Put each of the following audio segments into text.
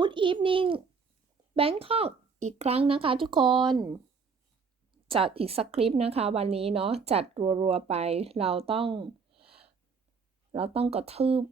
Good evening Bangkok อีกครั้งนะคะทุกคน จัดอีกสักคลิปนะคะ วันนี้เนาะจัดรัวๆไปเราต้อง เราต้องกระทืบ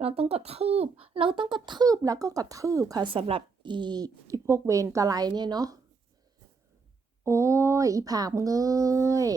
เราต้องกระทืบ เราต้องกระทืบแล้วก็กระทืบค่ะสำหรับอีอีพวกเวรตะไลเนี่ยเนาะโอ้ยอีผากมึงเอ้ย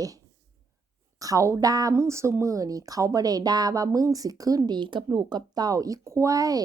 เขาด่ามึงซุมือนี่ เขาบ่ได้ด่าว่ามึงสิขึ้นดีกับลูกกับเต้าอีควาย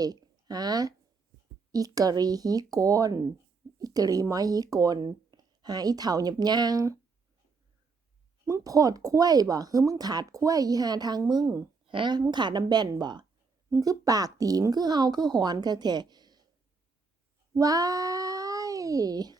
ฮะ อีกรีฮีโกนอีกรีไม้ฮีโกนหาอีเฒ่าหยับย่าง มึงโพดควายบ่คือมึงขาดควายอีหาทางมึง ฮะ มึงขาดน้ำแบนบ่ มึงคือปากตีมึงคือเฮาคือหอนคักแท้ว้าย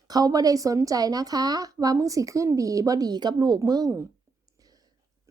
เขาบ่ได้สนใจนะคะ ว่ามึงสิขึ้นดีบ่ดีกับลูกมึง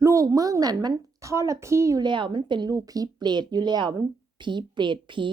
ลูกมึงนั่นมันทรพีอยู่แล้ว มันเป็นลูกผีเปรตอยู่แล้ว มันผีเปรตผี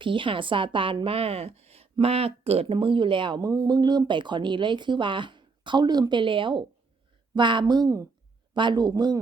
ผีหาซาตานมามาเกิดนะมึงอยู่แล้ว มึงมึงลืมไปขอนี้เลยคือว่า เขาลืมไปแล้ว ว่ามึง ว่าลูกมึง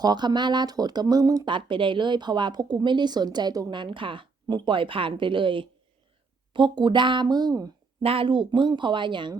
ขอขมาลาโทษกับมึงมึงตัดไปได้เลยเพราะว่าพวกกูไม่ได้สนใจตรงนั้นค่ะ มึงปล่อยผ่านไปเลย พวกกูด่ามึงด่าลูกมึงเพราะว่าหยัง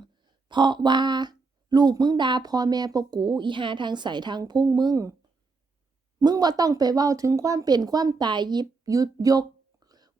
เพราะว่าลูกมึงด่าพ่อแม่พวกกูอีหาทางใสทางพุ่งมึง มึงว่าต้องไปเว้าถึงความเป็นความตายยิบยุบยก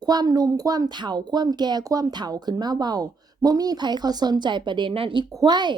ความนุ่มความเฒ่าความแก่ความเฒ่าขึ้นมาเว้าบ่มีไผเขาสนใจประเด็นนั้นอีกควาย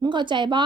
มึงเข้าใจบ่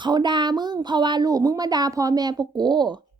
เขาด่ามึงเพราะว่าลูกมึงมาด่าพ่อแม่พวกกู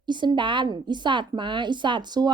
อีสันดานอีสัตว์มาอีสัตว์ซัว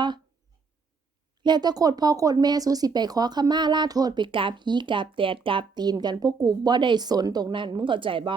แล้วแต่โคตรพ่อโคตรแม่สูสิไปขอขมาลาโทษไปกราบฮีกราบแตดกราบตีนกันพวกกูบ่ได้สนตรงนั้น มึงเข้าใจบ่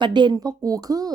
ประเด็นพวกกูคือ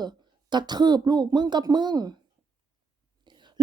กระทืบลูกมึงกับมึง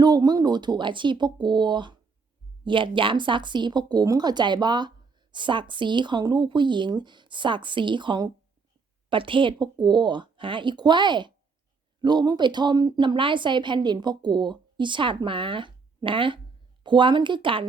ลูกมึงดูถูกอาชีพพวกกู เหยียดยามศักดิ์ศรีพวกกูมึงเข้าใจบ่ศักดิ์ศรีของลูกผู้หญิง ศักดิ์ศรีของประเทศพวกกูหาอีควายลูกมึงไปทมน้ำลายใส่แผ่นดินพวกกูอีชาติหมานะผัวมันคือกัน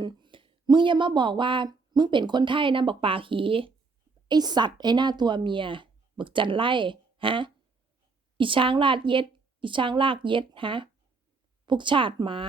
มึงอย่ามาบอกว่า มึงเป็นคนไทยนะบอกปากหีไอสัตว์ไอหน้าตัวเมียบักจันไล่ฮะอีช้างลาดเย็ดอีช้างลากเย็ดฮะพวกชาติหมา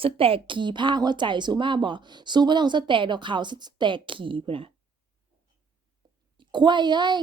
สแตกขี่ผ้าหัวใจสูมาบอกสูไม่ต้องสแตกดอกขาวสแตกขี่พุ่นนะควายเอ้ย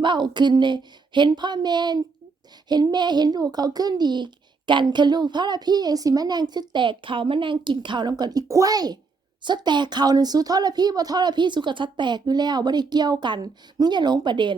เบ้าขึ้นเนี่ยเห็นพ่อแม่เห็นแม่เห็นลูกเขาขึ้นดีกันคะลูกพราะละพี่ยังสิมานั่งสแตกเขามานั่งกินข้าวน้ำกันอีกควายสแตกเขาวนั่นสู้ทอละพี่บ่ทอละพี่สู้กับสแตกอยู่แล้วบ่ได้เกี่ยวกันมึงอย่าหลงประเด็น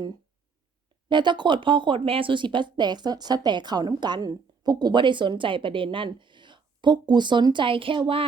แล้วถ้าโคตรพ่อโคตรแม่สู้สิมาสแตกสแตกเขาน้ำกันพวกกูบ่ได้สนใจประเด็นนั่น พวกกูสนใจแค่ว่า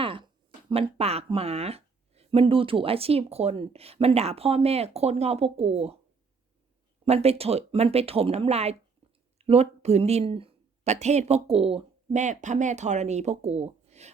มันปากหมา มันดูถูกอาชีพคน มันด่าพ่อแม่โคตรงอพวกกู มันไปถมมันไปถมน้ำลายลดผืนดิน ประเทศพวกกู แม่พระแม่ธรณีพวกกู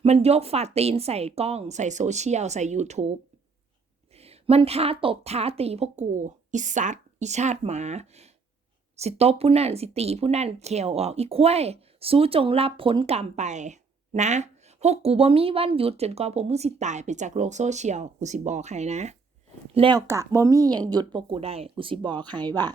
มันยกฝาตีนใส่กล้อง ใส่โซเชียล ใส่ YouTube มันท้าตบท้าตีพวกกูอีสัตอีชาติหมา สิตบผู้นั่น สิตีผู้นั่นเขวออก อีควยสู้จงรับผลกรรมไป นะ พวกกูบ่มีวันหยุดจนกว่าพวกมึงสิตายไปจากโลกโซเชียลกูสิบอกให้นะ แล้วกะบ่มียังหยุดพวกกูได้กูสิบอกให้ว่า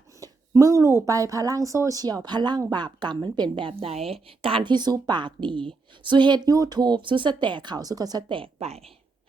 มึงรู้ไปพลังโซเชียลพลังบาปกรรมมันเป็นแบบใด การที่สู้ปากดี สู้เฮ็ด YouTube สู้สแตกเขาสู้ก็สแตกไป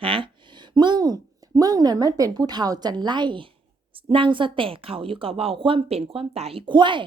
ฮะมึงมึงนั่นมันเป็นผู้เฒ่าจันไล่นางสแตกเขาอยู่กับเว้าความเป็นความตายอีควาย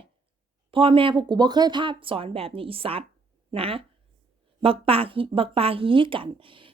พ่อแม่พวกกูบ่เคยพาสอนแบบนี้อีสัตว์นะ บักปากบักปากฮีกัน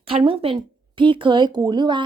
คันมึงเป็นพี่เคยกูหรือว่า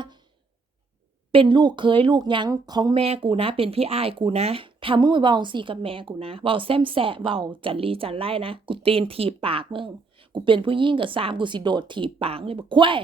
เป็นลูกเคยลูกยังของแม่กูนะ เป็นพี่อ้ายกูนะถ้ามึงไปเว้าสีกับแม่กูนะเว้าแซมแซะเว้าจันลีจันไล่นะ กูตีนถีบปากมึง กูเป็นผู้หญิงกับซามกูสิโดดถีบปากเลยบอกควย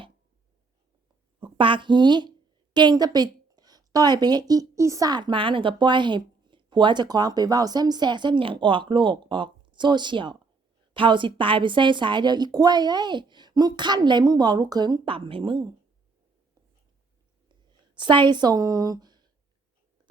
บอกปากหีเก่งแต่ไปต่อยไปเงี้ยอีอีศาสตร์หมานั่นก็ปล่อยให้ผัวจะคล้องไปเว้าแซมแซะแซมหยังออกโลกออกโซเชียล เท่าสิตายไปใส่สายเดียวอีควยเอ้ยมึงขั้นอะไรมึงบอกลูกเคยมึงต่ำให้มึงใส่ทรง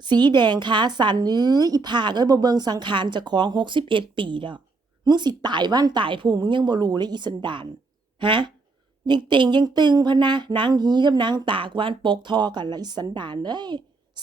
สีแดงขาสันหรืออีผากเอ้ยบ่เบิงสังขารจะของหกสิบเอ็ดปีแล้วมึงสิตายว่านตายผู้มึงยังบ่รู้เลยอีสันดานฮะยังเต่งยังตึงพะนะนางฮีกับนางตากวานปกทอกันละอีสันดานเอ้ย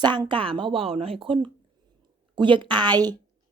สร้างกามาเว้าเนาะให้คน กูอยากอาย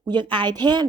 กูอยากอายแท่น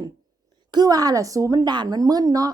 คือว่าล่ะสูมันด่านมันมึนเนาะ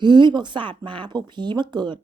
เฮ้ยพวกศาสตร์มาพวกผีมาเกิด